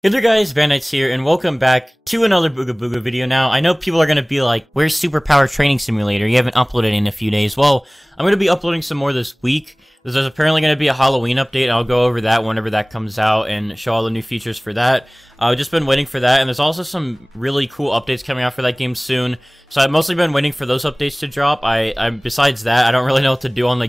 Hey there guys, Bandites here, and welcome back to another Booga Booga video. Now, I know people are going to be like, where's Superpower Training Simulator? You haven't uploaded in a few days. Well, I'm going to be uploading some more this week. There's apparently going to be a Halloween update, and I'll go over that whenever that comes out and show all the new features for that. I've just been waiting for that, and there's also some really cool updates coming out for that game soon. So I've mostly been waiting for those updates to drop. I, I Besides that, I don't really know what to do on the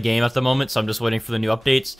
game at the moment, so I'm just waiting for the new updates.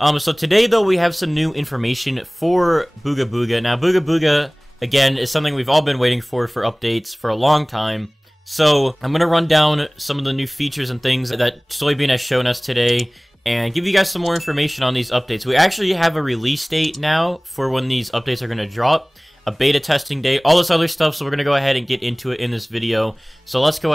Um, so today, though, we have some new information for Booga Booga. Now, Booga Booga, again, is something we've all been waiting for for updates for a long time. So, I'm going to run down some of the new features and things that Soybeen has shown us today and give you guys some more information on these updates. We actually have a release date now for when these updates are going to drop a beta testing date, all this other stuff, so we're going to go ahead and get into it in this video. So let's go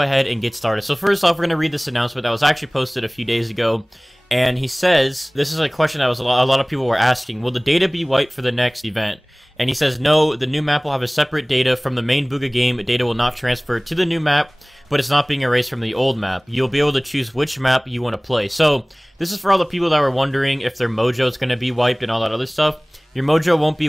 ahead and get started. So first off, we're going to read this announcement that was actually posted a few days ago, and he says, this is a question that was a lot, a lot of people were asking, will the data be wiped for the next event? And he says, no, the new map will have a separate data from the main Booga game. Data will not transfer to the new map, but it's not being erased from the old map. You'll be able to choose which map you want to play. So, this is for all the people that were wondering if their mojo is going to be wiped and all that other stuff. Your mojo won't be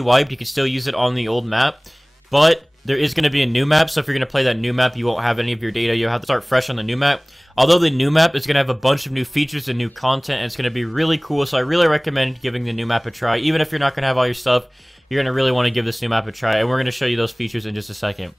wiped. You can still use it on the old map, but there is going to be a new map, so if you're going to play that new map, you won't have any of your data. You'll have to start fresh on the new map. Although the new map is going to have a bunch of new features and new content, and it's going to be really cool, so I really recommend giving the new map a try. Even if you're not going to have all your stuff, you're going to really want to give this new map a try, and we're going to show you those features in just a second.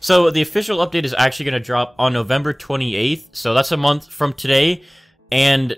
So the official update is actually going to drop on November 28th, so that's a month from today, and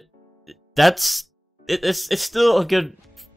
that's... It's, it's still a good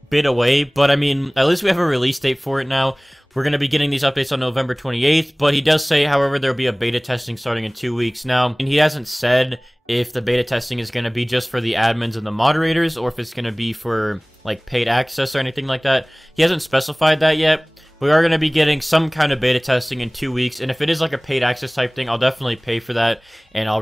bit away, but I mean, at least we have a release date for it now. We're going to be getting these updates on November 28th, but he does say, however, there'll be a beta testing starting in two weeks now. And he hasn't said if the beta testing is going to be just for the admins and the moderators, or if it's going to be for, like, paid access or anything like that. He hasn't specified that yet. We are going to be getting some kind of beta testing in two weeks, and if it is like a paid access type thing, I'll definitely pay for that, and I'll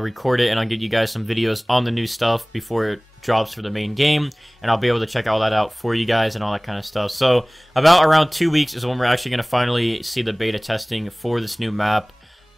record it, and I'll get you guys some videos on the new stuff before it drops for the main game, and I'll be able to check all that out for you guys and all that kind of stuff. So about around two weeks is when we're actually going to finally see the beta testing for this new map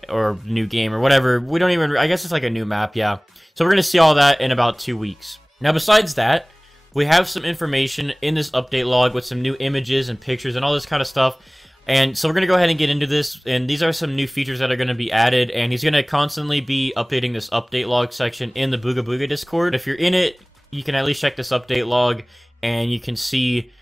or new game or whatever. We don't even, I guess it's like a new map, yeah. So we're going to see all that in about two weeks. Now besides that, we have some information in this update log with some new images and pictures and all this kind of stuff. And so we're going to go ahead and get into this, and these are some new features that are going to be added, and he's going to constantly be updating this update log section in the Booga Booga Discord. If you're in it, you can at least check this update log and you can see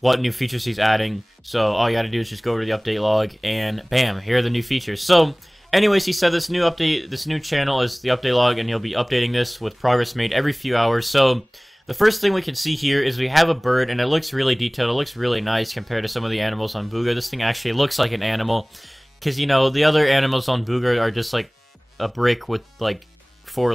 what new features he's adding. So all you gotta do is just go over to the update log and bam, here are the new features. So anyways, he said this new update, this new channel is the update log and he'll be updating this with progress made every few hours. So the first thing we can see here is we have a bird and it looks really detailed. It looks really nice compared to some of the animals on Booga. This thing actually looks like an animal because, you know, the other animals on Booga are just like a brick with like four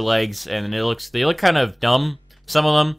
legs and it looks, they look kind of dumb some of them.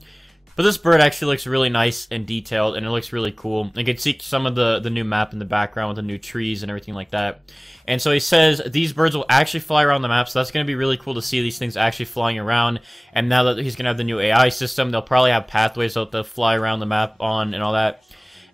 But this bird actually looks really nice and detailed, and it looks really cool. You can see some of the, the new map in the background with the new trees and everything like that. And so he says these birds will actually fly around the map, so that's going to be really cool to see these things actually flying around. And now that he's going to have the new AI system, they'll probably have pathways that they'll fly around the map on and all that.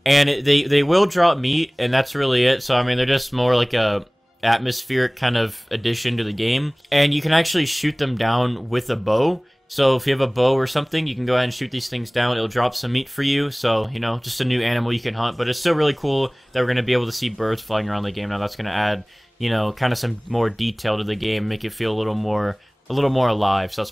And they, they will drop meat, and that's really it. So, I mean, they're just more like a atmospheric kind of addition to the game. And you can actually shoot them down with a bow. So if you have a bow or something, you can go ahead and shoot these things down. It'll drop some meat for you. So, you know, just a new animal you can hunt. But it's still really cool that we're going to be able to see birds flying around the game. Now that's going to add, you know, kind of some more detail to the game, make it feel a little more, a little more alive. So that's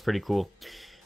pretty cool.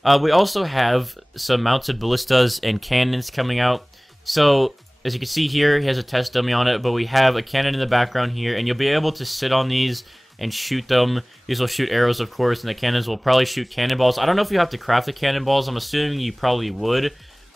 Uh, we also have some mounted ballistas and cannons coming out. So as you can see here, he has a test dummy on it, but we have a cannon in the background here, and you'll be able to sit on these and shoot them. These will shoot arrows, of course, and the cannons will probably shoot cannonballs. I don't know if you have to craft the cannonballs. I'm assuming you probably would,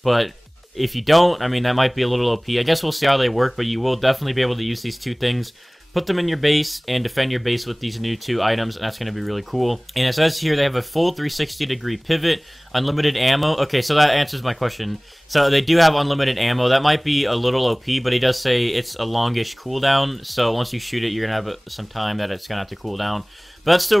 but if you don't, I mean, that might be a little OP. I guess we'll see how they work, but you will definitely be able to use these two things put them in your base and defend your base with these new two items, and that's going to be really cool. And it says here they have a full 360 degree pivot, unlimited ammo. Okay, so that answers my question. So they do have unlimited ammo. That might be a little OP, but he does say it's a longish cooldown, so once you shoot it, you're going to have some time that it's going to have to cool down. But that's still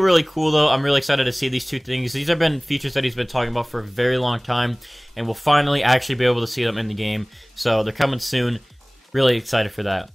really cool, though. I'm really excited to see these two things. These have been features that he's been talking about for a very long time, and we'll finally actually be able to see them in the game. So they're coming soon. Really excited for that.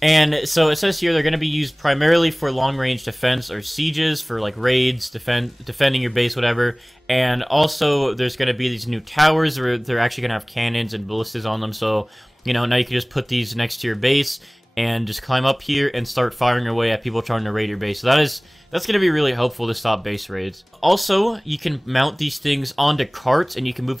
And so it says here they're going to be used primarily for long-range defense or sieges, for like raids, defend defending your base, whatever. And also there's going to be these new towers where they're actually going to have cannons and ballistas on them. So, you know, now you can just put these next to your base and just climb up here and start firing away at people trying to raid your base. So that is that's going to be really helpful to stop base raids. Also, you can mount these things onto carts and you can move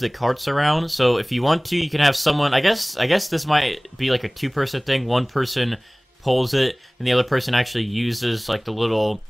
the carts around. So if you want to, you can have someone, I guess I guess this might be like a two-person thing. One person pulls it and the other person actually uses like the little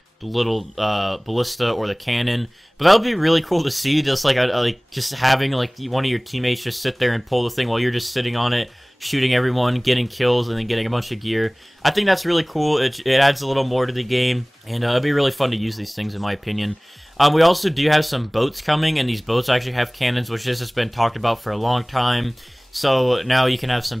the little uh, ballista or the cannon. But that would be really cool to see, just like a, like just having like one of your teammates just sit there and pull the thing while you're just sitting on it shooting everyone, getting kills, and then getting a bunch of gear. I think that's really cool. It, it adds a little more to the game, and uh, it'd be really fun to use these things, in my opinion. Um, we also do have some boats coming, and these boats actually have cannons, which this has been talked about for a long time. So now you can have some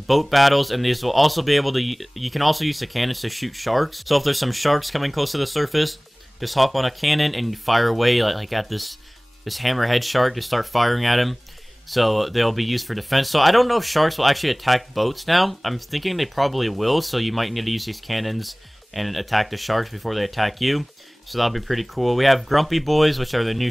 boat battles, and these will also be able to, you can also use the cannons to shoot sharks. So if there's some sharks coming close to the surface, just hop on a cannon and fire away like, like at this, this hammerhead shark, to start firing at him. So they'll be used for defense. So I don't know if sharks will actually attack boats now. I'm thinking they probably will, so you might need to use these cannons and attack the sharks before they attack you. So that'll be pretty cool. We have Grumpy Boys, which are the new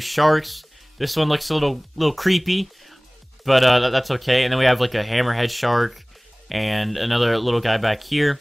sharks. This one looks a little little creepy, but uh, that's okay. And then we have like a hammerhead shark and another little guy back here.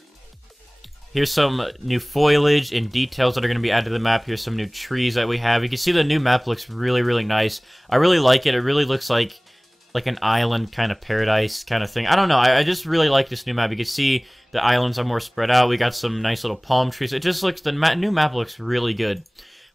Here's some new foliage and details that are going to be added to the map. Here's some new trees that we have. You can see the new map looks really, really nice. I really like it. It really looks like like an island kind of paradise kind of thing. I don't know. I, I, just really like this new map. You can see the islands are more spread out. We got some nice little palm trees. It just looks, the ma new map looks really good.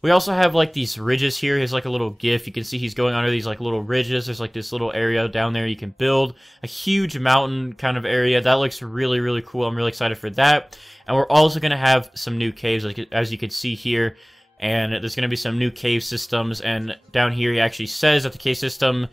We also have like these ridges here. Here's like a little gif. You can see he's going under these like little ridges. There's like this little area down there you can build. A huge mountain kind of area. That looks really, really cool. I'm really excited for that. And we're also going to have some new caves like, as you can see here and there's going to be some new cave systems and down here he actually says that the cave system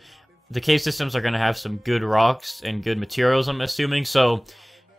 the cave systems are going to have some good rocks and good materials, I'm assuming. So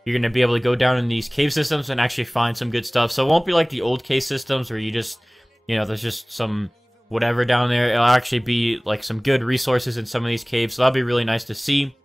you're going to be able to go down in these cave systems and actually find some good stuff. So it won't be like the old cave systems where you just, you know, there's just some whatever down there. It'll actually be like some good resources in some of these caves. So that'll be really nice to see.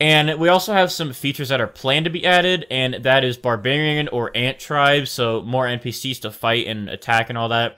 And we also have some features that are planned to be added, and that is Barbarian or Ant Tribes, so more NPCs to fight and attack and all that.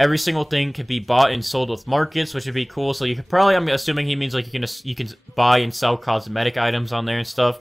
Every single thing can be bought and sold with markets, which would be cool. So you could probably, I'm assuming he means like you can you can buy and sell cosmetic items on there and stuff.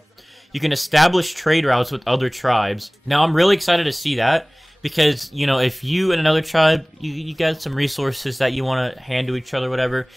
You can establish trade routes with other tribes. Now I'm really excited to see that because you know if you and another tribe you, you got some resources that you want to hand to each other, whatever,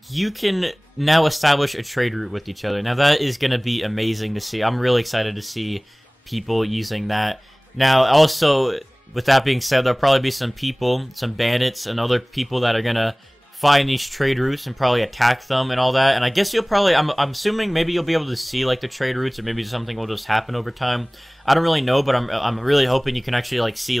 you can now establish a trade route with each other. Now that is going to be amazing to see. I'm really excited to see people using that. Now also with that being said, there'll probably be some people, some bandits, and other people that are gonna find these trade routes and probably attack them and all that. And I guess you'll probably, I'm, I'm assuming maybe you'll be able to see like the trade routes or maybe something will just happen over time. I don't really know, but I'm, I'm really hoping you can actually like see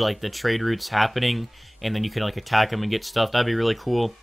like the trade routes happening and then you can like attack them and get stuff. That'd be really cool.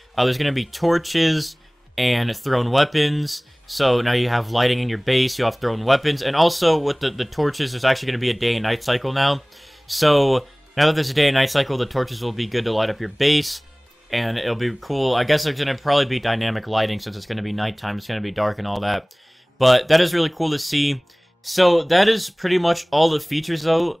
Uh, there's to be torches and thrown weapons. So now you have lighting in your base, you have thrown weapons, and also with the, the torches, there's actually going to be a day and night cycle now. So now that there's a day and night cycle, the torches will be good to light up your base. And it'll be cool. I guess there's going to probably be dynamic lighting since it's going to be nighttime. It's going to be dark and all that. But that is really cool to see. So that is pretty much all the features, though,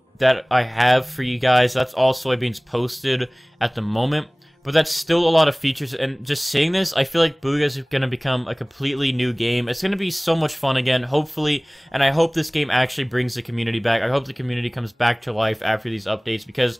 that I have for you guys. That's all Soybeen's posted at the moment. But that's still a lot of features, and just seeing this, I feel like Booga is going to become a completely new game. It's going to be so much fun again, hopefully, and I hope this game actually brings the community back. I hope the community comes back to life after these updates, because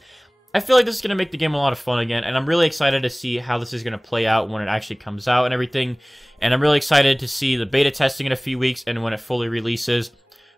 I feel like this is going to make the game a lot of fun again, and I'm really excited to see how this is going to play out when it actually comes out and everything. And I'm really excited to see the beta testing in a few weeks and when it fully releases.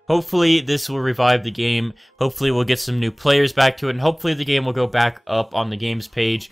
Hopefully, this will revive the game. Hopefully, we'll get some new players back to it, and hopefully, the game will go back up on the games page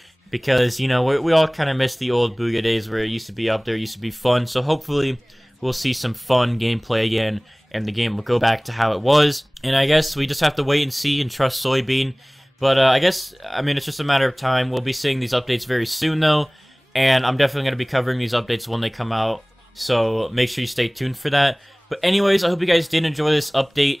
because you know we, all kind of miss the old Booga days where it used to be up there, it used to be fun. So hopefully we'll see some fun gameplay again, and the game will go back to how it was. And I guess we just have to wait and see and trust Soybeen. But uh, I guess I mean it's just a matter of time. We'll be seeing these updates very soon though, and I'm definitely going to be covering these updates when they come out. So make sure you stay tuned for that. But anyways, I hope you guys did enjoy this update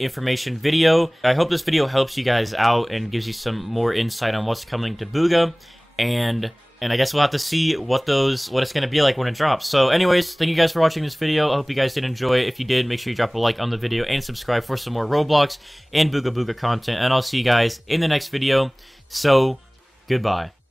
information video. I hope this video helps you guys out and gives you some more insight on what's coming to Booga and and I guess we'll have to see what those what it's to be like when it drops. So anyways, thank you guys for watching this video. I hope you guys did enjoy. If you did, make sure you drop a like on the video and subscribe for some more Roblox and Booga Booga content. And I'll see you guys in the next video. So, goodbye.